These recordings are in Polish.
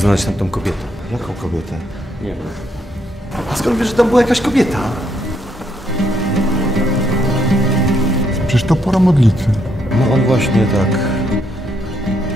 znaleźć tam tą kobietę. Jaką kobietę? Nie wiem. A skąd wiesz, że tam była jakaś kobieta? Przecież to pora modlitwy. No on właśnie tak...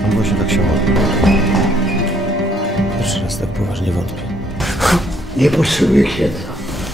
On właśnie tak się modli. Pierwszy raz tak poważnie wątpię. Nie potrzebuję księdza.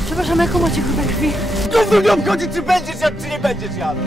Przepraszam, jaką macie grupę krwi? Gówno mnie obchodzi, czy będziesz jadł, czy nie będziesz jadł.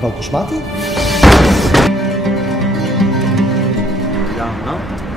Кавал Кошмата. Янна.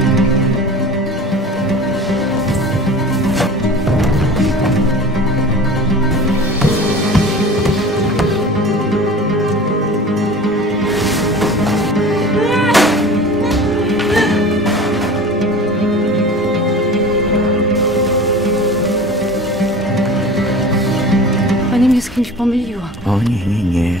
Pani mnie z kimś pomyliła. O nie, nie, nie.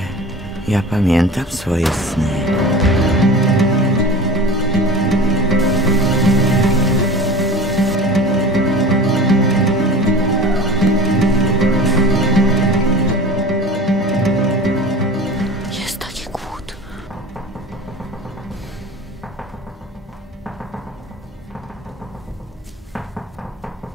Ja pamiętam swoje sny.